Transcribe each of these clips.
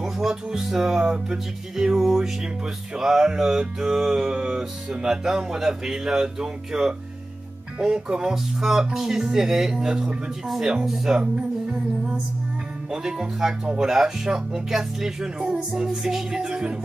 Bonjour à tous, euh, petite vidéo gym postural de ce matin, mois d'avril. Donc euh, on commencera pied serré notre petite séance. On décontracte, on relâche, on casse les genoux, on fléchit les deux genoux.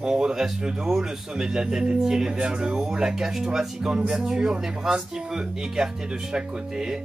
On redresse le dos, le sommet de la tête est tiré vers le haut, la cage thoracique en ouverture, les bras un petit peu écartés de chaque côté.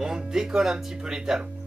On décolle un petit peu les talons.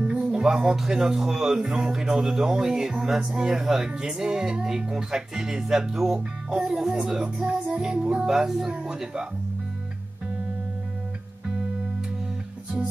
On va rentrer notre nombril en dedans et maintenir gainé et contracter les abdos en profondeur. Épaules basses au départ.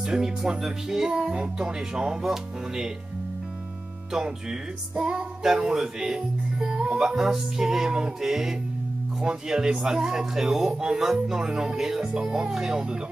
Demi-pointe de pied, on tend les jambes, on est tendu, talons levés. On va inspirer et monter, grandir les bras très très haut en maintenant le nombril, rentrer en dedans.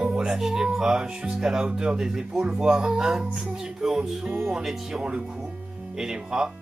On relâche les bras jusqu'à la hauteur des épaules, voire un tout petit peu en dessous en étirant le cou et les bras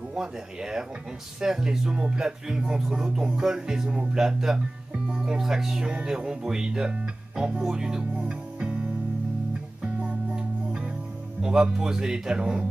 loin derrière. On serre les omoplates l'une contre l'autre, on colle les omoplates. Contraction des rhomboïdes en haut du dos. On va poser les talons.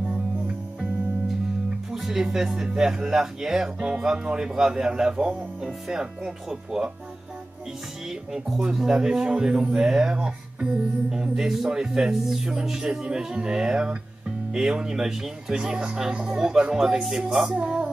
Pousser les fesses vers l'arrière en ramenant les bras vers l'avant. On fait un contrepoids. Ici, on creuse la région des lombaires. On descend les fesses sur une chaise imaginaire. Et on imagine tenir un gros ballon avec les bras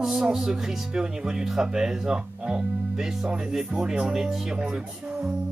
sans se crisper au niveau du trapèze en baissant les épaules et en étirant le cou.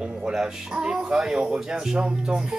On relâche les bras et on revient jambes tendues.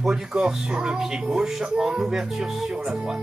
Poids du corps sur le pied gauche en ouverture sur la droite.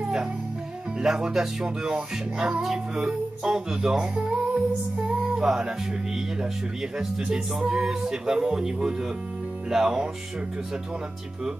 La rotation de hanche un petit peu en dedans, pas à la cheville. La cheville reste détendue, c'est vraiment au niveau de la hanche que ça tourne un petit peu.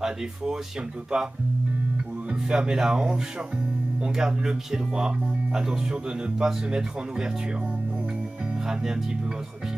À défaut, si on ne peut pas fermer la hanche, on garde le pied droit. Attention de ne pas se mettre en ouverture. Donc, ramenez un petit peu votre pied.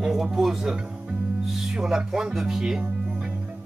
On repose sur la pointe de pied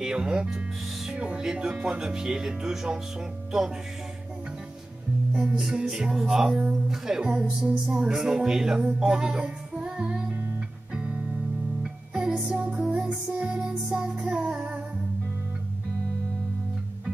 et on monte sur les deux pointes de pied. Les deux jambes sont tendues. Les bras très haut. Le nombril en dedans.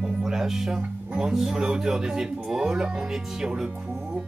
On relâche, on dessous la hauteur des épaules, on étire le cou,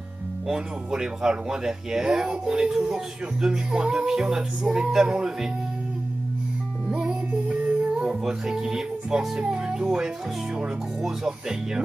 on ouvre les bras loin derrière, on est toujours sur demi-pointe de pied, on a toujours les talons levés. Votre équilibre, pensez plutôt être sur le gros orteil.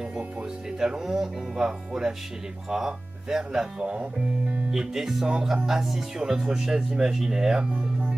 On repose les talons, on va relâcher les bras vers l'avant et descendre assis sur notre chaise imaginaire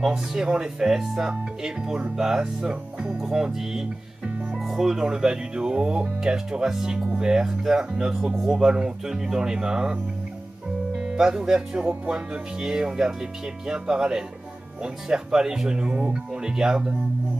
en serrant les fesses, épaules basses, cou grandi, creux dans le bas du dos, cage thoracique ouverte, notre gros ballon tenu dans les mains. Pas d'ouverture aux pointes de pied, on garde les pieds bien parallèles. On ne serre pas les genoux, on les garde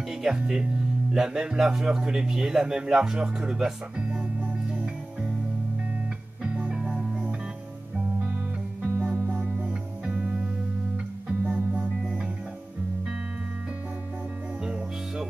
écartés, la même largeur que les pieds, la même largeur que le bassin.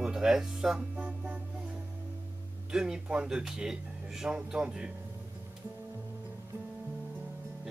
redresse. Demi-pointe de pied, jambes tendues.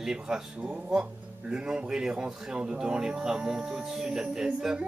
Les bras s'ouvrent, le nombril est rentré en dedans, les bras montent au-dessus de la tête.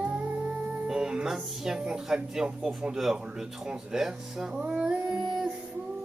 On maintient contracté en profondeur le transverse.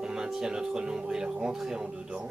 On maintient notre nombril rentré en dedans.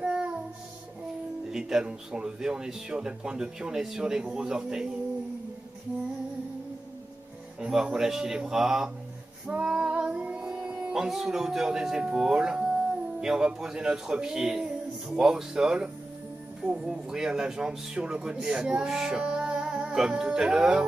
Les talons sont levés, on est sur la pointe de pied, on est sur les gros orteils. On va relâcher les bras en dessous la hauteur des épaules et on va poser notre pied droit au sol ouvrir la jambe sur le côté à gauche. Comme tout à l'heure,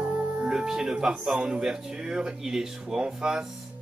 le pied ne part pas en ouverture, il est soit en face,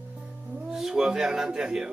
soit vers l'intérieur.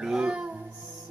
Le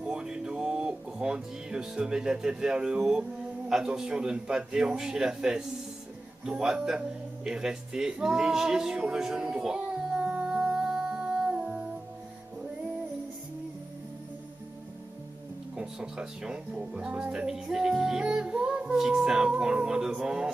haut du dos grandit, le sommet de la tête vers le haut. Attention de ne pas déhancher la fesse droite et rester léger sur le genou droit. Concentration pour votre stabilité et l'équilibre. Fixez un point loin devant.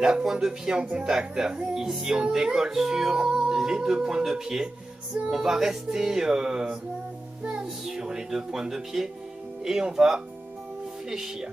La pointe de pied en contact. Ici, on décolle sur les deux pointes de pied. On va rester euh, sur les deux pointes de pied et on va fléchir.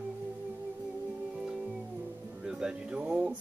Le bas du dos,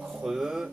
creux,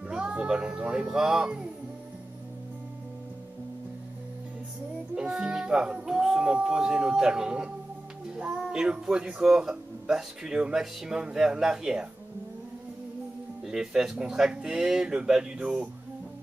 le gros ballon dans les bras. On finit par doucement poser nos talons et le poids du corps basculer au maximum vers l'arrière. Les fesses contractées, le bas du dos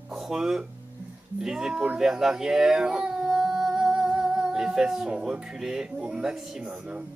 creux, les épaules vers l'arrière. Les fesses sont reculées au maximum.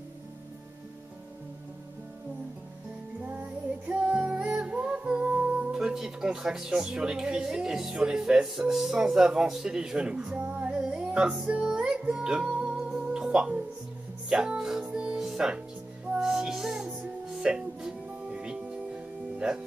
Petite contraction sur les cuisses et sur les fesses sans avancer les genoux. 1, 2, 3, 4, 5, 6, 7, 8, 9,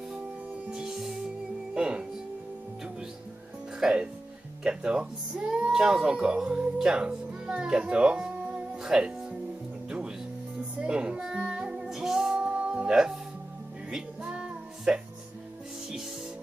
10, 11, 12, 13, 14, 15 encore. 15, 14, 13, 12, 11, 10, 9, 8, 7, 6,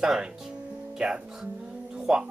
5, 4, 3,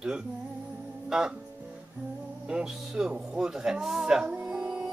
2, 1. On se redresse.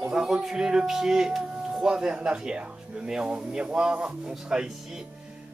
On va reculer le pied droit vers l'arrière. Je me mets en miroir. On sera ici.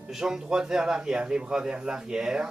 Jambe droite vers l'arrière, les bras vers l'arrière.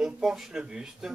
On penche le buste.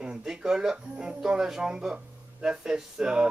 On décolle. On tend la jambe, la fesse euh,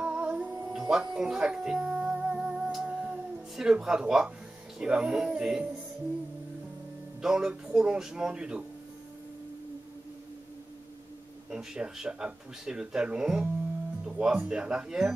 droite contractée. C'est le bras droit qui va monter dans le prolongement du dos. On cherche à pousser le talon droit vers l'arrière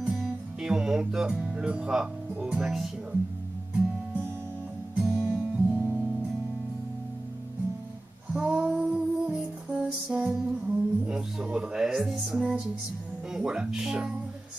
et on monte le bras au maximum. On se redresse, on relâche.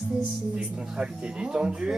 Décontracté, détendu.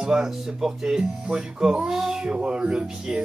On va se porter poids du corps sur le pied,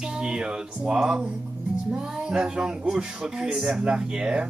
pied euh, droit. La jambe gauche reculée vers l'arrière.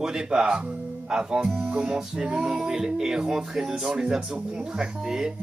Au départ, avant de commencer le nombril et rentrer dedans, les abdos contractés,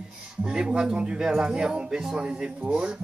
les bras tendus vers l'arrière en baissant les épaules.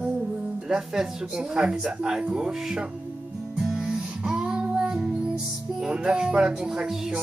La fesse se contracte à gauche. On ne lâche pas la contraction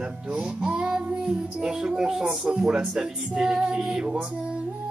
abdos. On se concentre pour la stabilité et l'équilibre.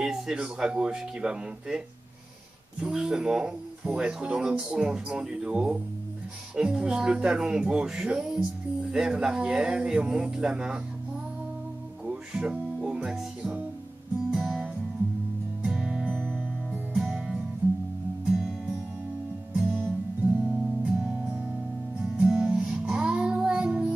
Et c'est le bras gauche qui va monter doucement pour être dans le prolongement du dos. On pousse le talon gauche vers l'arrière et on monte la main gauche au maximum.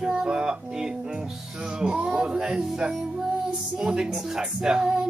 Le bras et on se redresse. On décontracte,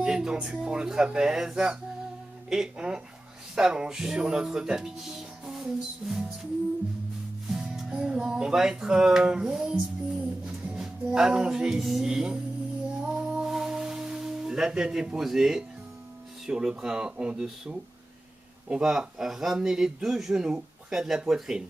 détendu pour le trapèze et on s'allonge sur notre tapis. On va être euh, allongé ici. La tête est posée sur le brin en dessous. On va ramener les deux genoux près de la poitrine.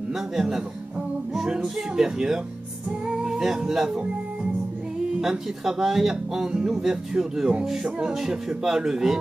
Main vers l'avant. Genou supérieur vers l'avant. Un petit travail en ouverture de hanche. On ne cherche pas à lever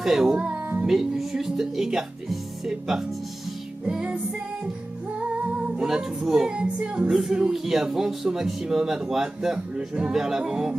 très haut, mais juste écarté. C'est parti. On a toujours le genou qui avance au maximum à droite, le genou vers l'avant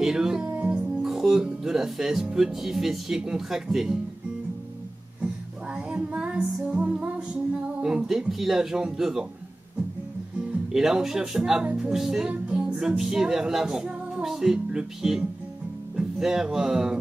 et le creux de la fesse, petit fessier contracté. On déplie la jambe devant. Et là, on cherche à pousser le pied vers l'avant. Pousser le pied vers, euh,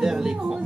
vers l'écran.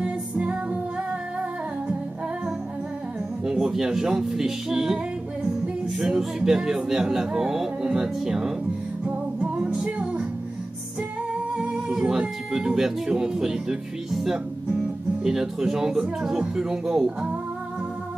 On revient jambe fléchie, genou supérieur vers l'avant, on maintient. Toujours un petit peu d'ouverture entre les deux cuisses et notre jambe toujours plus longue en haut.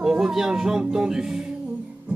On revient jambe tendue,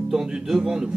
tendue devant nous.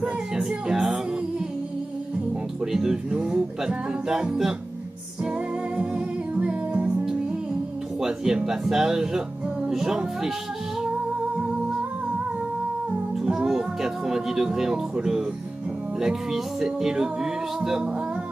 Maintien l'écart entre les deux genoux, pas de contact. Troisième passage, jambes fléchies. Toujours 90 degrés entre la cuisse et le buste.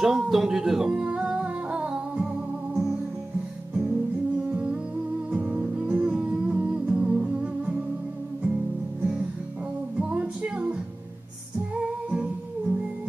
Jambes tendues devant.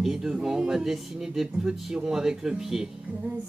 Et devant, on va dessiner des petits ronds avec le pied.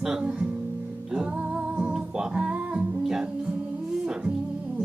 1, 2, 3, 4, 5,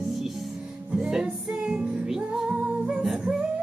6, 7, 8, 9,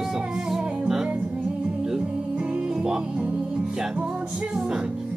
sens. 1, 2, 3, 4, 5,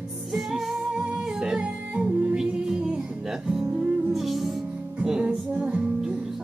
6, 7, 8, 9, 10, 11, 12,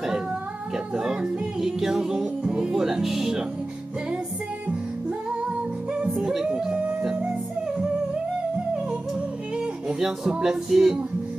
13, 14 et 15. On relâche. On décontracte. On vient se placer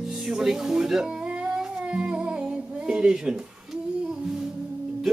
sur les coudes et les genoux.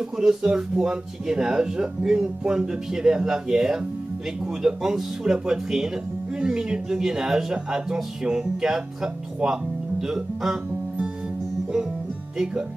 Deux coudes au sol pour un petit gainage, une pointe de pied vers l'arrière, les coudes en dessous la poitrine, une minute de gainage, attention, 4, 3, 2, 1, on décolle.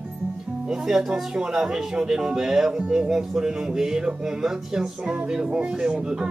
On fait attention à la région des lombaires, on rentre le nombril, on maintient son nombril rentré en dedans.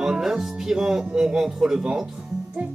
En inspirant, on rentre le ventre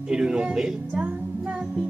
et le nombril.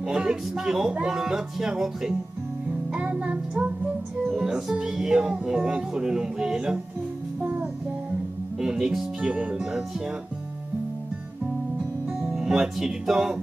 En expirant, on le maintient rentré. On inspire, on rentre le nombril. On expire, on le maintient. Moitié du temps.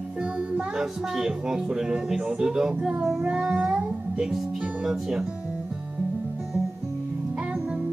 Inspire, rentre le nombril en dedans. Expire, maintient.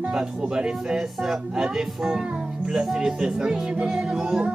Pas trop bas les fesses. À défaut, placez les fesses un petit peu plus haut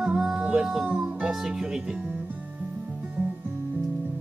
pour être en sécurité.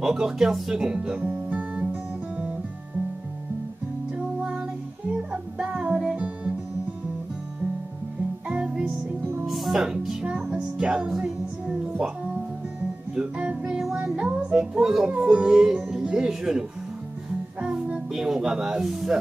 Encore 15 secondes. 5, 4, 3, 2. On pose en premier les genoux. Et on ramasse ici.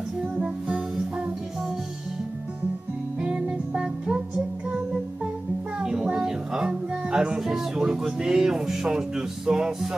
Et on reviendra allongé sur le côté. On change de sens.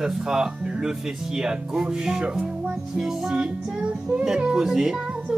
Ça sera le fessier à gauche ici. Tête posée.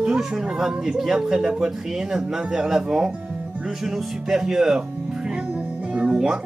Deux genoux ramenés bien près de la poitrine. Main vers l'avant. Le genou supérieur plus loin.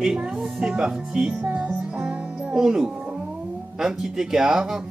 Et c'est parti. On ouvre. Un petit écart.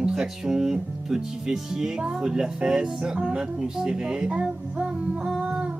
Contraction petit fessier, creux de la fesse, maintenu serré.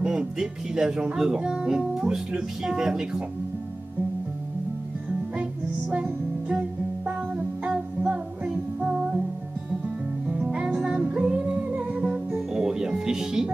On déplie la jambe devant. On pousse le pied vers l'écran. On revient fléchi.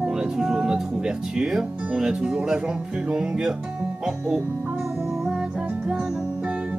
On a toujours notre ouverture. On a toujours la jambe plus longue en haut.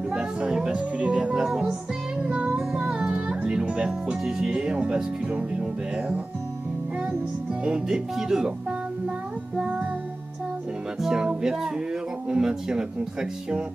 Le bassin est basculé vers l'avant. Lombaires en basculant les lombaires. On déplie devant. On maintient l'ouverture, on maintient la contraction.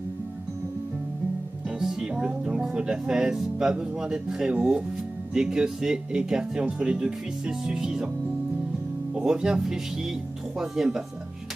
On cible dans de la fesse. Pas besoin d'être très haut. Dès que c'est écarté entre les deux cuisses, c'est suffisant. Reviens fléchi, troisième passage.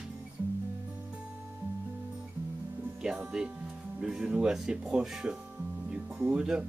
Gardez le genou assez proche du coude.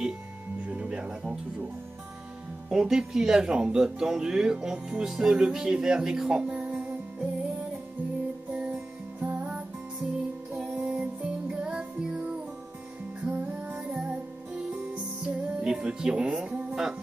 Et genou vers l'avant toujours. On déplie la jambe tendue, on pousse le pied vers l'écran. Les petits ronds. 1,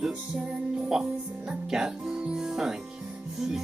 2, 3, 4, 5, 6,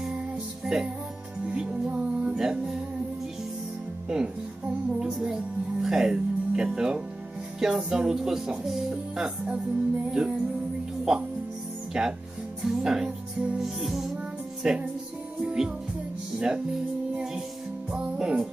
7, 8, 9, 10, 11, 12, 13, 14, 15 dans l'autre sens. 1, 2, 3, 4, 5, 6, 7, 8, 9, 10, 11,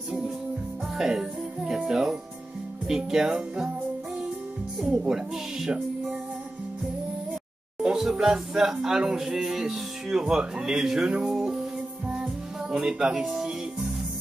12, 13, 14 et 15. On relâche. On se place allongé sur les genoux. On est par ici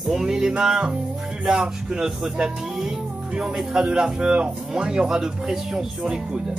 On met les mains plus larges que notre tapis. Plus on mettra de largeur, moins il y aura de pression sur les coudes.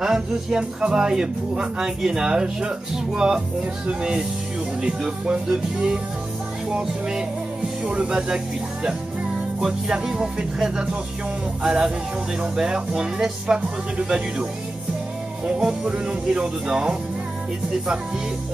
Un deuxième travail pour un gainage, soit on se met sur les deux pointes de pied, soit on se met sur le bas de la cuisse. Quoi qu'il arrive, on fait très attention à la région des lombaires, on ne laisse pas creuser le bas du dos. On rentre le nombril en dedans, et c'est parti,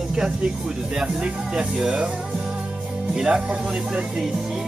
on casse les coudes vers l'extérieur. Et là, quand on est placé ici,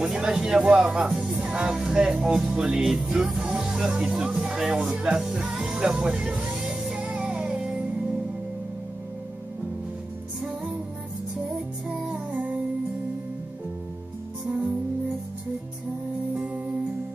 on imagine avoir un trait entre les deux pouces et ce trait, on le place sous la poitrine.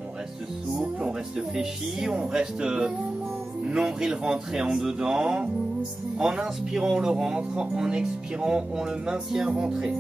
On reste souple, on reste fléchi, on reste nombril rentré en dedans. En inspirant, on le rentre. En expirant, on le maintient rentré.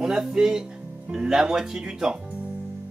On a fait la moitié du temps.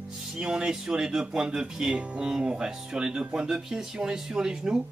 Si on est sur les deux pointes de pied, on reste sur les deux pointes de pied. Si on est sur les genoux,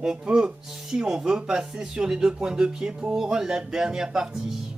on peut, si on veut, passer sur les deux pointes de pied pour la dernière partie.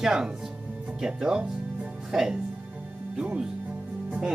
« 15, 14, 13, 12, 11,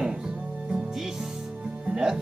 10, 9,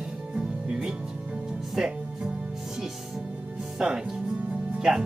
5, 4,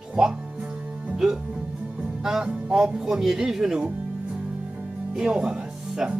3, 2, 1. En premier les genoux et on ramasse.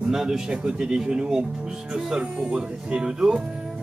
Main de chaque côté des genoux, on pousse le sol pour redresser le dos.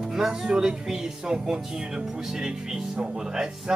Main sur les cuisses, on continue de pousser les cuisses, on redresse.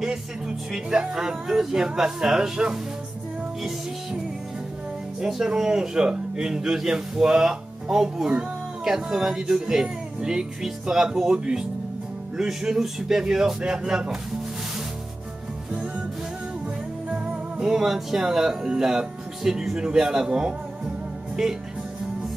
Et c'est tout de suite un deuxième passage ici. On s'allonge une deuxième fois en boule, 90 degrés, les cuisses par rapport au buste, le genou supérieur vers l'avant. On maintient la, poussée du genou vers l'avant et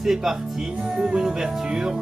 c'est parti pour une ouverture.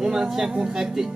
On maintient contracté.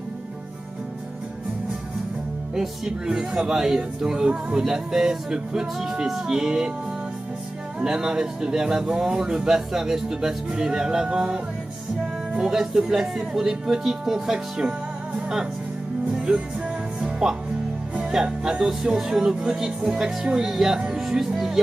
On cible le travail dans le creux de la fesse, le petit fessier. La main reste vers l'avant, le bassin reste basculé vers l'avant. On reste placé pour des petites contractions. 1, 2, 3, 4. Attention sur nos petites contractions, il y a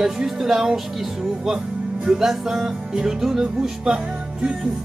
juste, la hanche qui s'ouvre. Le bassin et le dos ne bougent pas du tout.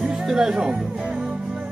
Juste la jambe.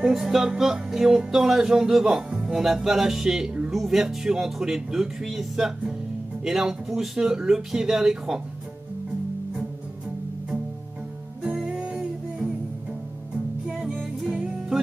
On stoppe et on tend la jambe devant. On n'a pas lâché l'ouverture entre les deux cuisses. Et là, on pousse le pied vers l'écran.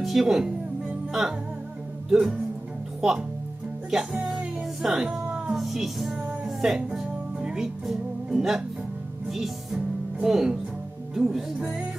Petit rond. 1, 2, 3, 4, 5, 6, 7, 8, 9, 10, 11, 12,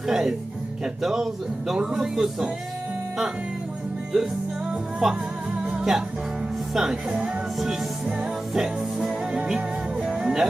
13, 14. Dans l'autre sens. 1, 2, 3, 4, 5, 6, 7, 8, 9,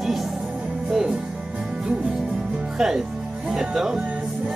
10, 11, 12, 13, 14.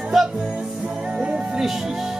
Stop On fléchit.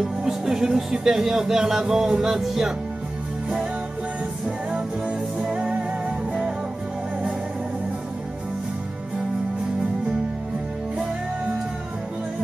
On pousse le genou supérieur vers l'avant, on maintient.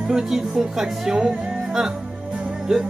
Petite contraction. 1, 2,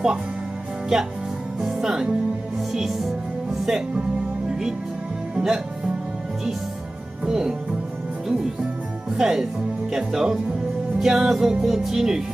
3, 4, 5, 6, 7, 8, 9, 10, 11, 12, 13, 14, 15, on continue.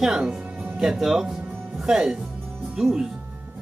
15, 14, 13, 12,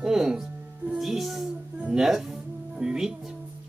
11, 10, 9, 8,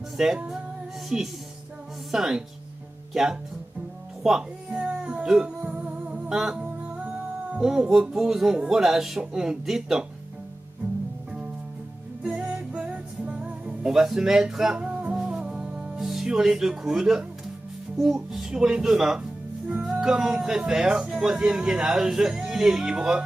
7, 6, 5, 4, 3, 2, 1. On repose, on relâche, on détend. On va se mettre sur les deux coudes ou sur les deux mains, comme on préfère. Troisième gainage, il est libre.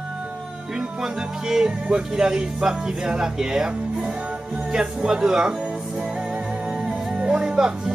Une pointe de pied, quoi qu'il arrive, parti vers l'arrière. 4, 3, 2, 1. On est parti.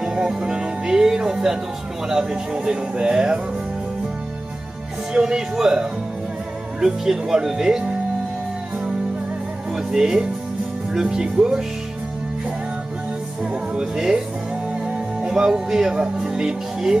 On rentre le nombril, on fait attention à la région des lombaires. Si on est joueur, le pied droit levé, reposer. Le pied gauche, reposer. On va ouvrir les pieds,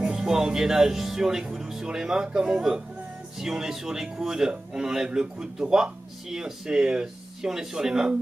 qu'on soit en gainage sur les coudes ou sur les mains, comme on veut. Si on est sur les coudes, on enlève le coude droit. Si, si on est sur les mains,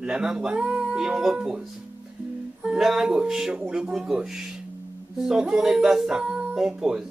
la main droite. Et on repose. La main gauche ou le coude gauche. Sans tourner le bassin, on pose.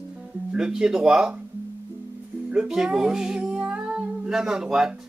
Le pied droit, le pied gauche, la main droite,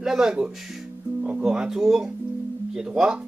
la main gauche. Encore un tour, pied droit,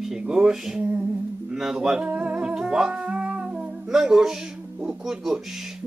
pied gauche, main droite ou coude droit, main gauche ou coude gauche.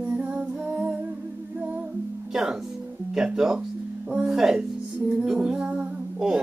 15, 14, 13, 12, 11,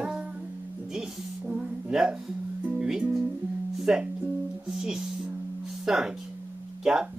10, 9, 8, 7, 6, 5, 4,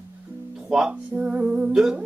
3, 2,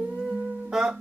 1.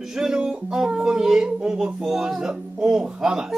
Genou en premier, on repose, on ramasse.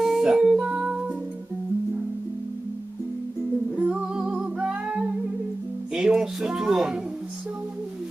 On se tourne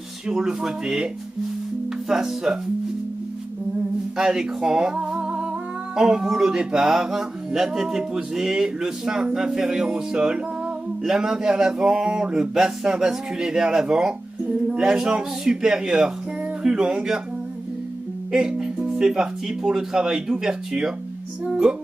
sur le côté, face à l'écran, en boule au départ, la tête est posée, le sein inférieur au sol, la main vers l'avant, le bassin basculé vers l'avant, la jambe supérieure plus longue. Et c'est parti pour le travail d'ouverture. Go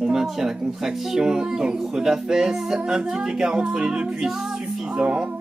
On maintient la contraction dans le creux de la fesse, un petit écart entre les deux cuisses suffisant.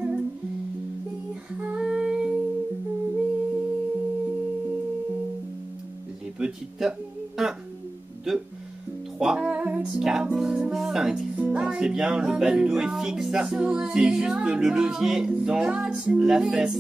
Les petites 1, 2, 3, 4, 5. C'est bien, le bas du dos est fixe. C'est juste le levier dans la fesse.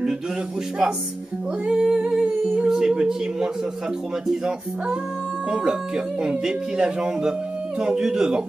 Le dos ne bouge pas. Plus c'est petit, moins ça sera traumatisant. On bloque, on déplie la jambe tendue devant.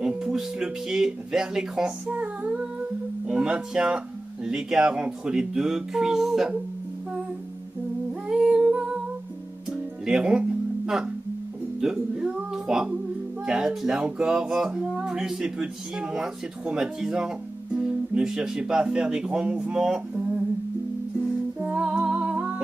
On pousse le pied vers l'écran. On maintient l'écart entre les deux cuisses. Les ronds. 1, 2, 3, 4. Là encore, plus c'est petit, moins c'est traumatisant. Ne cherchez pas à faire des grands mouvements.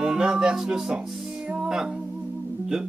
On inverse le sens. 1, 2,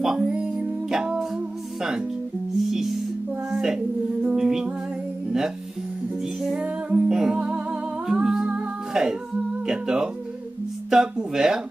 3, 4, 5, 6, 7, 8, 9, 10, 11, 12, 13, 14. Stop ouvert.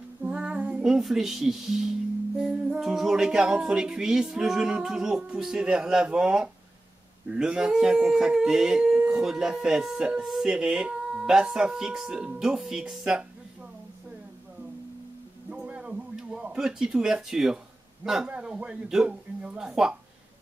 On fléchit. Toujours l'écart entre les cuisses, le genou toujours poussé vers l'avant, le maintien contracté, creux de la fesse serré, bassin fixe, dos fixe. Petite ouverture. 1, 2, 3, 4,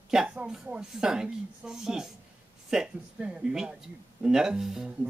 5, 6, 7, 8, 9,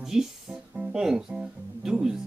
10, 11, 12,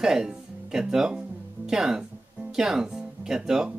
13, 14, 15, 15, 14,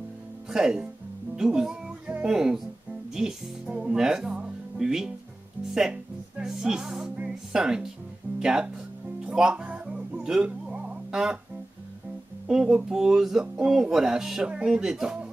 13, 12, 11, 10, 9, 8, 7, 6, 5, 4, 3, 2, 1. On repose, on relâche, on détend.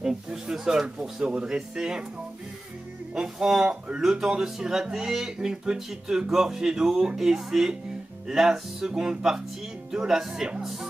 On pousse le sol pour se redresser. On prend le temps de s'hydrater, une petite gorgée d'eau et c'est la seconde partie de la séance.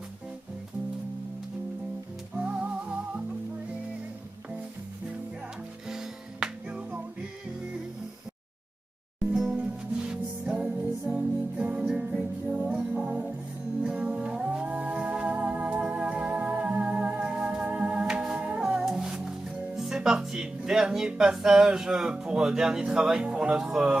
Dernier passage pour euh, dernier travail pour notre euh,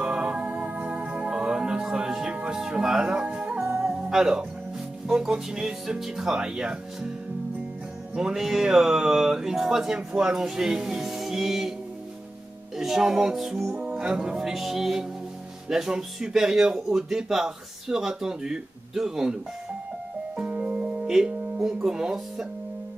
euh, notre gym postural. Alors, on continue ce petit travail. On est une troisième fois allongé ici, jambe en dessous, un peu fléchie. La jambe supérieure au départ sera tendue devant nous. Et on commence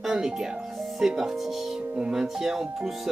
un écart. C'est parti on maintient, on pousse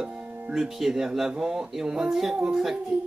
le pied vers l'avant et on maintient contracté.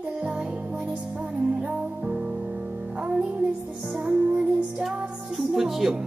Tout petit rond.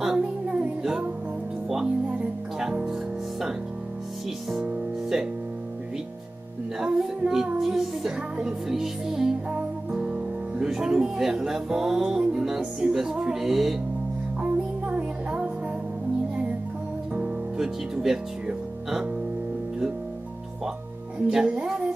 1, 2, 3, 4, 5, 6, 7, 8, 9 et 10. On fléchit. Le genou vers l'avant, maintenu basculé. Petite ouverture. 1, 2, 3, 4,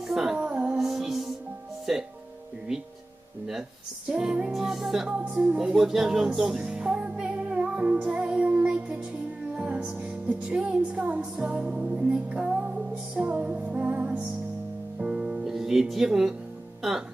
5, 6, 7, 8, 9 et 10. On revient jambes tendues. Les dirons 1,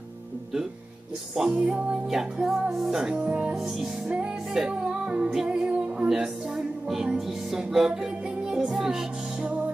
2, 3, 4, 5, 6, 7, 8, 9 et 10. On bloque, on fléchit.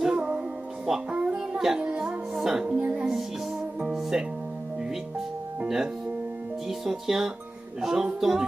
2, 3, 4, 5, 6, 7, 8, 9, 10. On tient, jambes tendues.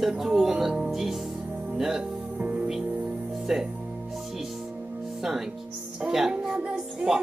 Ça tourne 10, 9, 8, 7, 6, 5, 4, 3,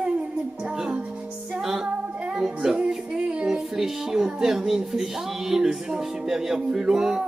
2, 1. On bloque, on fléchit, on termine fléchi, le genou supérieur plus long.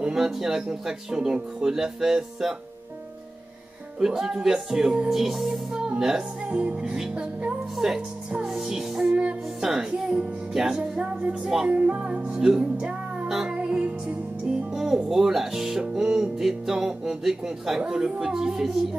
On maintient la contraction dans le creux de la fesse. Petite ouverture, 10, 9, 8, 7, 6, 5, 4, 3, 2, 1. On relâche, on détend, on décontracte le petit fessier.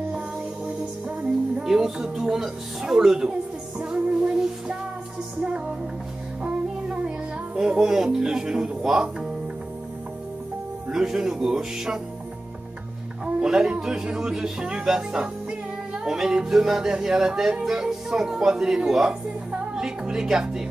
Et on se tourne sur le dos. On remonte le genou droit, le genou gauche. On a les deux genoux au-dessus du bassin. On met les deux mains derrière la tête sans croiser les doigts, les coudes écartés.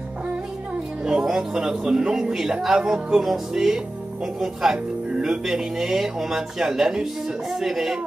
On rentre notre nombril avant de commencer. On contracte le périnée, on maintient l'anus serré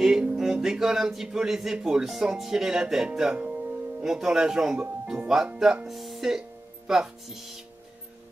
et on décolle un petit peu les épaules sans tirer la tête. On tend la jambe droite, c'est parti.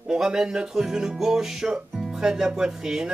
On ramène notre genou gauche près de la poitrine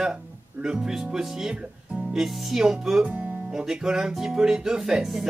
le plus possible. Et si on peut, on décolle un petit peu les deux fesses.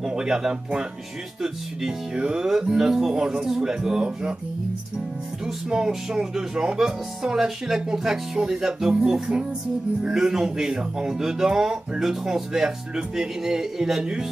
On regarde un point juste au-dessus des yeux, notre orange en dessous la gorge. Doucement, on change de jambe sans lâcher la contraction des abdos profonds. Le nombril en dedans, le transverse, le périnée et l'anus,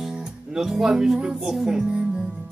nos trois muscles profonds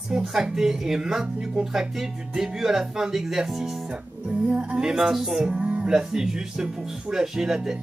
contractés et maintenus contractés du début à la fin de l'exercice. Les mains sont placées juste pour soulager la tête.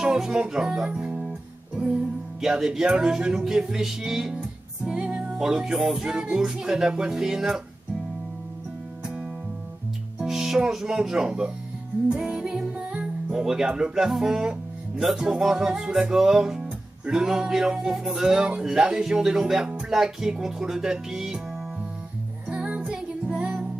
Changement de jambe. Gardez bien le genou qui est fléchi. En l'occurrence, genou gauche près de la poitrine. Changement de jambe. On regarde le plafond. Notre orange en dessous la gorge. Le nombril en profondeur. La région des lombaires plaquée contre le tapis.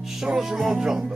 Changement de jambe.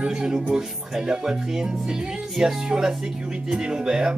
Le genou gauche près de la poitrine, c'est lui qui assure la sécurité des lombaires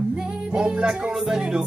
en plaquant le bas du dos.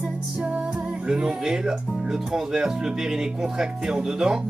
Le nombril, le transverse, le périnée contracté en dedans.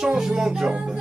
Changement de jambe.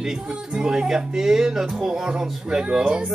Les coudes toujours écartés, notre orange en dessous la gorge.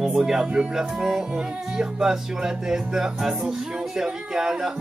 On regarde le plafond, on ne tire pas sur la tête. Attention cervicale.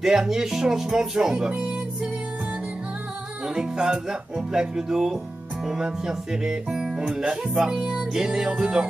Dernier changement de jambe. On écrase, on plaque le dos, on maintient serré, on ne lâche pas, gainer en dedans.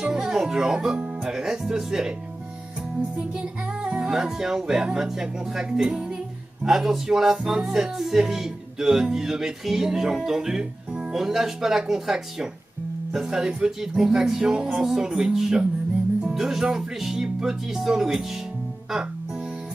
Changement de jambe, reste serré. Maintien ouvert, maintien contracté. Attention à la fin de cette série d'isométrie, jambes tendues, on ne lâche pas la contraction. Ça sera des petites contractions en sandwich. Deux jambes fléchies, petit sandwich. 1,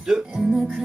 2,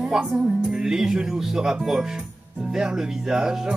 3. Les genoux se rapprochent vers le visage.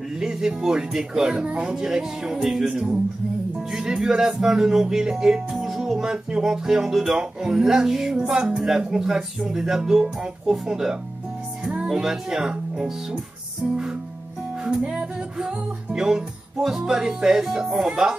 Les épaules décollent en direction des genoux. Du début à la fin, le nombril est toujours maintenu rentré en dedans. On ne lâche pas la contraction des abdos en profondeur. On maintient, on souffle. Et on ne pose pas les fesses en bas.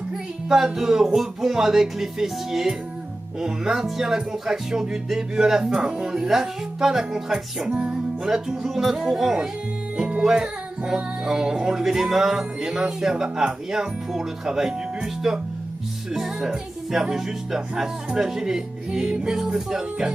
Pas de rebond avec les fessiers. On maintient la contraction du début à la fin. On ne lâche pas la contraction. On a toujours notre orange. On pourrait enlever les mains. Les mains servent à rien pour le travail du buste. Ça servent juste à soulager les, les muscles cervicales.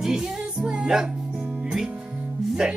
10, 9, 8, 7,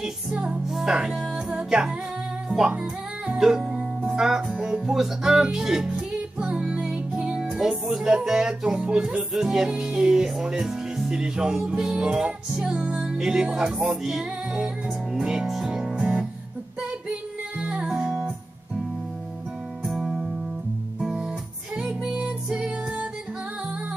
6, 5, 4, 3, 2, 1. On pose un pied. On pose la tête, on pose le deuxième pied, on laisse glisser les jambes doucement. Et les bras grandis, on étire.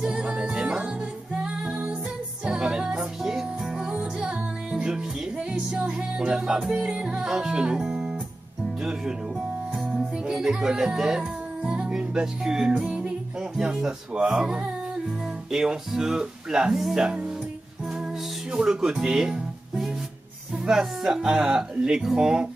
On ramène les mains, on ramène un pied, deux pieds, on attrape un genou, deux genoux. On décolle la tête, une bascule, on vient s'asseoir et on se place sur le côté face à l'écran,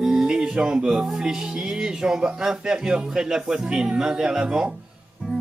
les jambes fléchies, jambes inférieures près de la poitrine, main vers l'avant.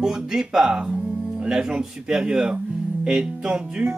Au départ, la jambe supérieure est tendue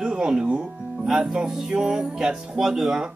devant nous. Attention, 4, 3, 2, 1,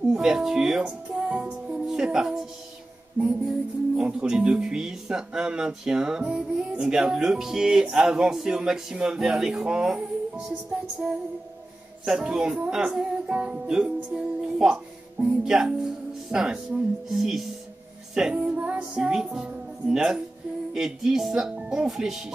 ouverture c'est parti. Entre les deux cuisses, un maintien. On garde le pied avancé au maximum vers l'écran. Ça tourne 1, 2, 3, 4, 5, 6, 7, 8, 9 et 10. On fléchit.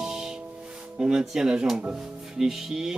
On maintient la jambe fléchie.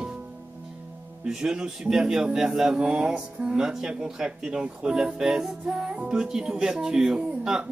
Genou supérieur vers l'avant, maintien contracté dans le creux de la fesse, petite ouverture, 1.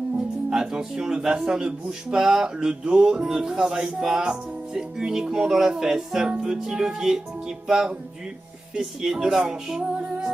Attention, le bassin ne bouge pas, le dos ne travaille pas, c'est uniquement dans la fesse. Petit levier qui part du fessier, de la hanche.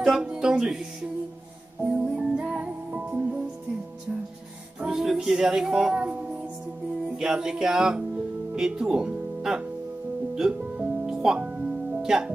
Stop, tendu. Pousse le pied vers l'écran, garde l'écart et tourne. 1, 2, 3, 4,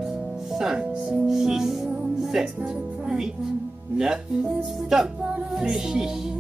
5, 6, 7, 8, 9, stop, fléchis,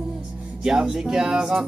garde l'écart,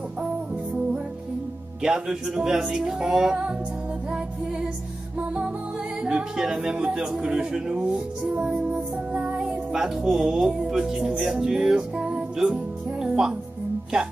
garde le genou vers l'écran, le pied à la même hauteur que le genou, pas trop haut, petite ouverture, 2, 3, 4,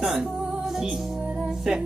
5, 6, 7,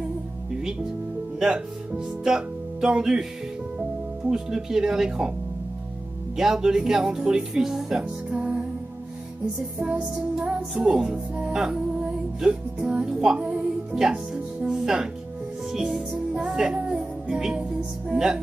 8, 9, stop, tendu, pousse le pied vers l'écran. Garde l'écart entre les cuisses. Tourne. 1, 2, 3, 4, 5, 6, 7, 8, 9,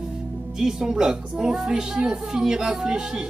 10. On bloque. On fléchit, on finira fléchi.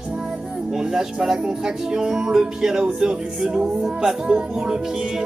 On ne lâche pas la contraction. Le pied à la hauteur du genou. Pas trop haut le pied.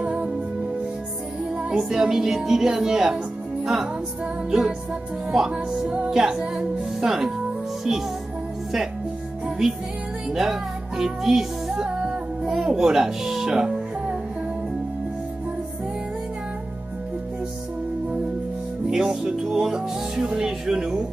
On termine les 10 dernières. 1, 2, 3, 4, 5, 6, 7, 8, 9 et 10. On relâche. Et on se tourne sur les genoux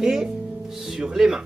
et sur les mains.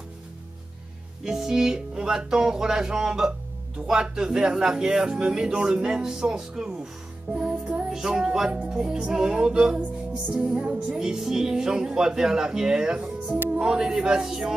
Ici, on va tendre la jambe droite vers l'arrière. Je me mets dans le même sens que vous. Jambe droite pour tout le monde. Ici, jambe droite vers l'arrière. En élévation,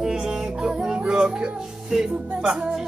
on monte, on bloque. C'est parti.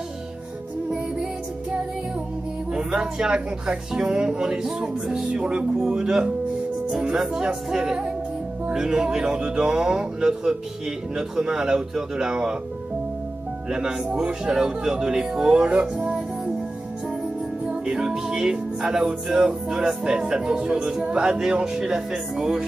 On maintient la contraction, on est souple sur le coude, on maintient serré. Le nombril en dedans, notre pied, notre main à la hauteur de la, la main gauche à la hauteur de l'épaule et le pied à la hauteur de la fesse. Attention de ne pas déhancher la fesse gauche.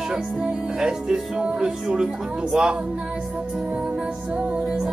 Restez souple sur le coude droit.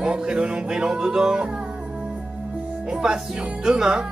Rentrez le nombril en dedans. On passe sur deux mains,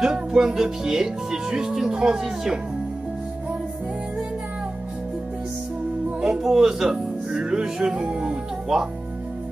deux pointes de pied. C'est juste une transition. On pose le genou droit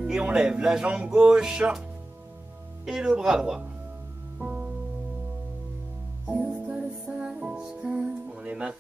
et on lève la jambe gauche et le bras droit.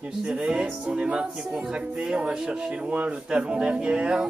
serré, on est maintenu contracté, on va chercher loin le talon derrière.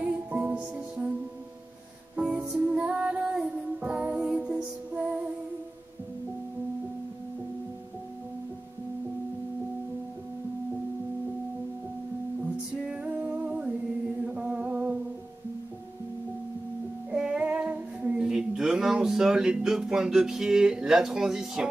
Les deux mains au sol, les deux pointes de pied, la transition.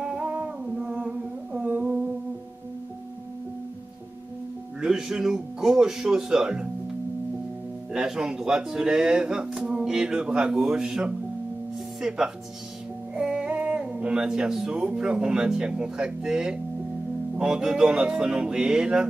Le genou gauche au sol. La jambe droite se lève et le bras gauche. C'est parti. On maintient souple, on maintient contracté. En dedans notre nombril.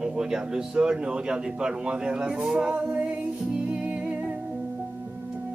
On regarde le sol, ne regardez pas loin vers l'avant.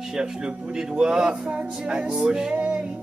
Cherche le bout des doigts à gauche,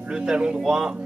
le talon droit.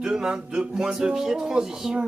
Deux mains, deux points de pied, transition.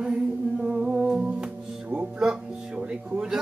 Souple sur les coudes.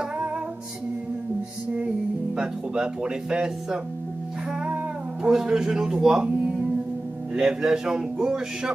Pas trop bas pour les fesses. Pose le genou droit. Lève la jambe gauche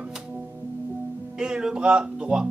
et le bras droit.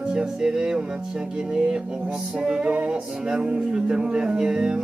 Maintient serré, on maintient gainé, on rentre en dedans, on allonge le talon derrière,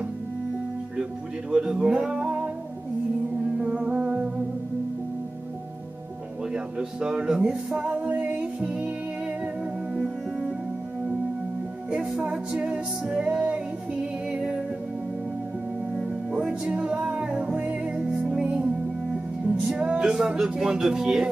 le bout des doigts devant. On regarde le sol. If I just lay here, would you lie with me? Deux mains, deux pointes de pied.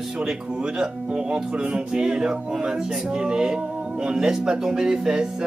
Sur les coudes. On rentre le nombril. On maintient gainé. On ne laisse pas tomber les fesses.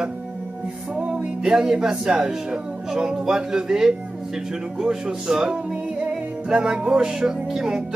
Dernier passage. Jambe droite levée. C'est le genou gauche au sol. La main gauche qui monte.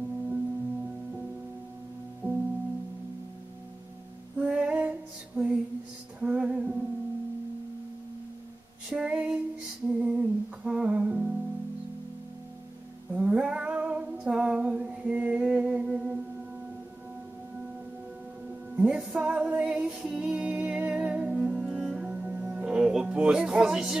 On repose transition.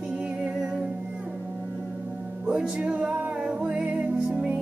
Here, would you lie with me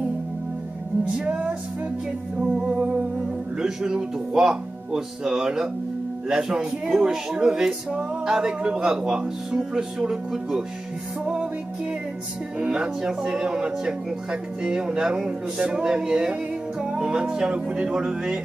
and just forget the world? le genou droit au sol, la jambe gauche levée avec le bras droit, souple sur le coude gauche. On maintient serré, on maintient contracté, on allonge le talon derrière, on maintient le bout des doigts levés.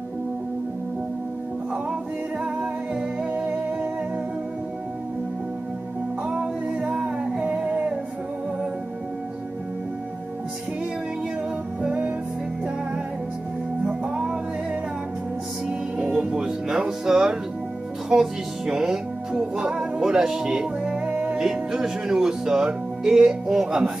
Les deux genoux au sol et on ramasse.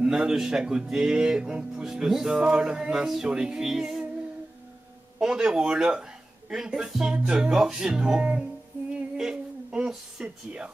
Main de chaque côté, on pousse le sol, main sur les cuisses. On déroule une petite gorgée d'eau et on s'étire.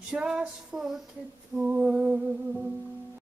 Just forget the world?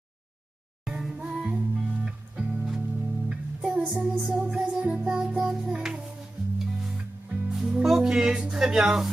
Ok, très bien.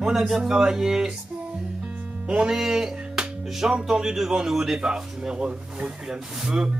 On a bien travaillé. On est Jambes tendues devant nous au départ. Je mets recule un petit peu.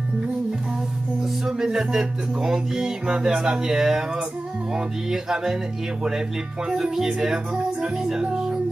Sommet de la tête grandit, main vers l'arrière. Grandit, ramène et relève les pointes de pied vers le visage.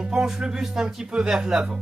On penche le buste un petit peu vers l'avant.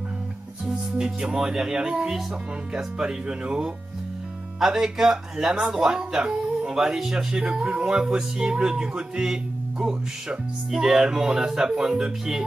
L'étirement est derrière les cuisses, on ne casse pas les genoux. Avec la main droite, on va aller chercher le plus loin possible du côté gauche. Idéalement, on a sa pointe de pied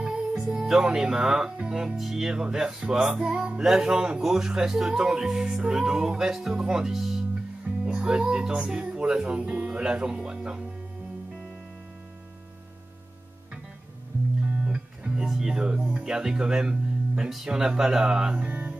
dans les mains, on tire vers soi. La jambe gauche reste tendue, le dos reste grandi. On peut être détendu pour la jambe, euh, la jambe droite. Essayez de garder quand même, même si on n'a pas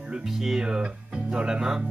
le pied euh, dans la main,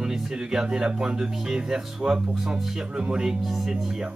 on essaie de garder la pointe de pied vers soi pour sentir le mollet qui s'étire.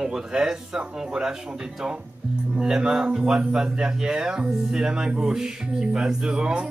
on redresse, on relâche, on détend. La main droite passe derrière, c'est la main gauche qui passe devant.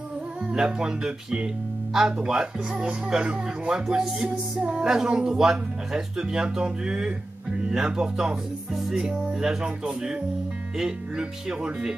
La pointe de pied à droite, en tout cas le plus loin possible. La jambe droite reste bien tendue. L'important, c'est la jambe tendue et le pied relevé.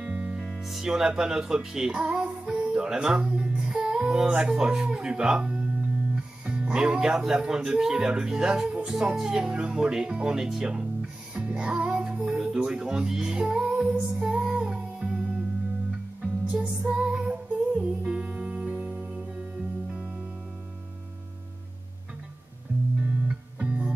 Si on n'a pas notre pied dans la main, on accroche plus bas, mais on garde la pointe de pied vers le visage pour sentir le mollet en étirement. Le dos est grandi.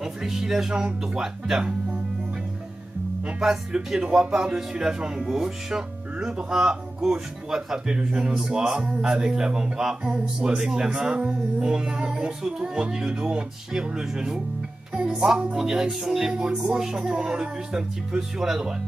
On fléchit la jambe droite. On passe le pied droit par-dessus la jambe gauche, le bras gauche pour attraper le genou droit avec l'avant-bras ou avec la main. On, on s'auto-grandit le dos, on tire le genou droit en direction de l'épaule gauche en tournant le buste un petit peu sur la droite.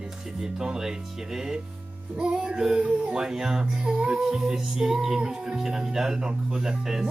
Laissez détendre et étirer le moyen petit fessier et muscle pyramidal dans le creux de la fesse.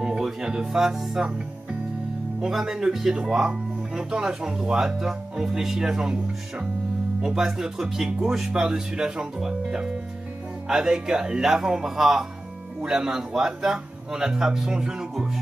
On revient de face. Ramène le pied droit, on tend la jambe droite, on fléchit la jambe gauche. On passe notre pied gauche par-dessus la jambe droite. Avec l'avant-bras ou la main droite, on attrape son genou gauche.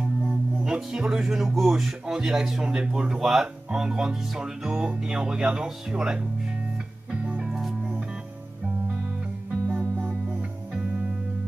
On tire le genou gauche en direction de l'épaule droite en grandissant le dos et en regardant sur la gauche.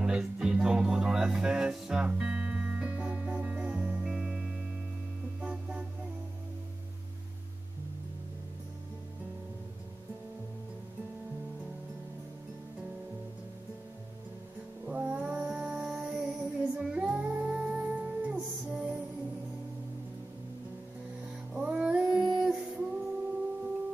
On laisse détendre dans la fesse.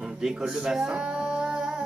On décolle le bassin,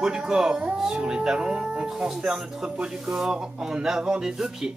peau du corps sur les talons, on transfère notre peau du corps en avant des deux pieds.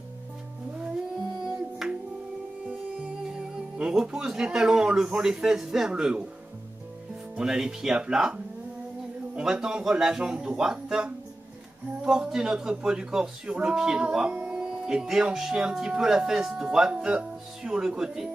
On repose les talons en levant les fesses vers le haut. On a les pieds à plat. On va tendre la jambe droite, porter notre poids du corps sur le pied droit et déhancher un petit peu la fesse droite sur le côté.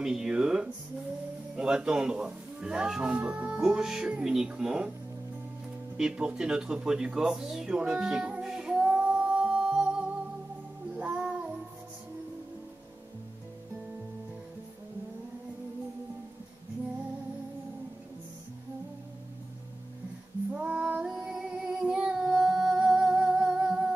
Milieu. On va tendre la jambe gauche uniquement et porter notre poids du corps sur le pied gauche.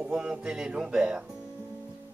Remonter les lombaires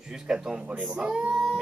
jusqu'à tendre les bras.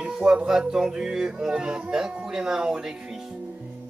Une fois bras tendus, on remonte d'un coup les mains en haut des cuisses.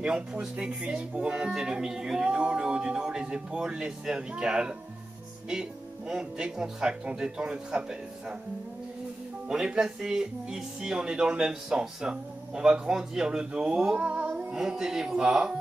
Et on pousse les cuisses pour remonter le milieu du dos, le haut du dos, les épaules, les cervicales. Et on décontracte, on détend le trapèze. On est placé ici, on est dans le même sens. On va grandir le dos, monter les bras,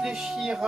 fléchir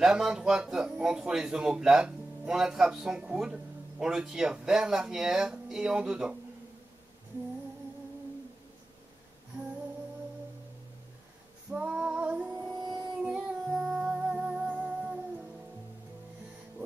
la main droite entre les omoplates, on attrape son coude, on le tire vers l'arrière et en dedans.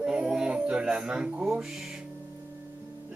On remonte la main gauche,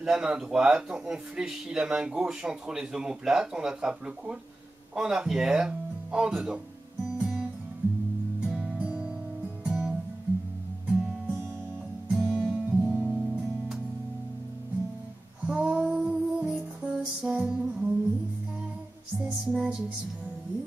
la main droite, on fléchit la main gauche entre les omoplates, on attrape le coude, en arrière, en dedans.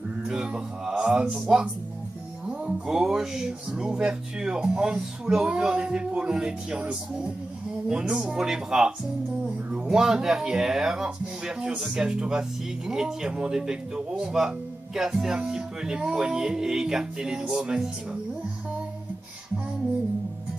Le bras droit, gauche, l'ouverture en dessous la hauteur des épaules, on étire le cou. On ouvre les bras loin derrière, ouverture de cage thoracique, étirement des pectoraux. On va casser un petit peu les poignets et écarter les doigts au maximum.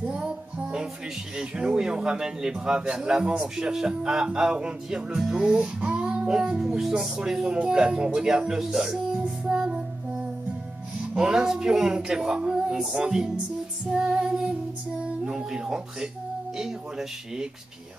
On fléchit les genoux et on ramène les bras vers l'avant. On cherche à arrondir le dos. On pousse entre les omoplates. On regarde le sol. On inspire, on monte les bras. On grandit. Nombril rentré et relâché. Expire.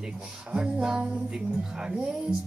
Décontracte, décontracte,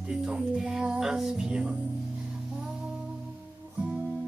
détendu. Inspire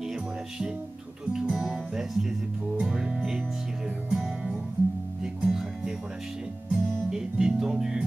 et relâchez tout Baisse les épaules, étirez le cou, décontractez, relâchez et détendu.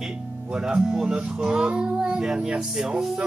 Et voilà pour notre dernière séance.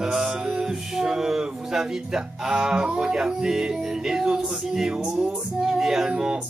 Euh, je vous invite à regarder les autres vidéos, idéalement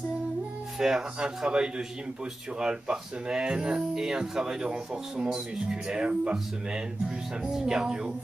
faire un travail de gym postural par semaine et un travail de renforcement musculaire par semaine, plus un petit cardio.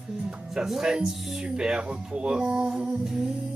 Ça serait super pour vous.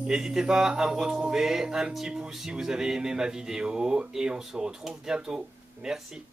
N'hésitez pas à me retrouver, un petit pouce si vous avez aimé ma vidéo et on se retrouve bientôt. Merci.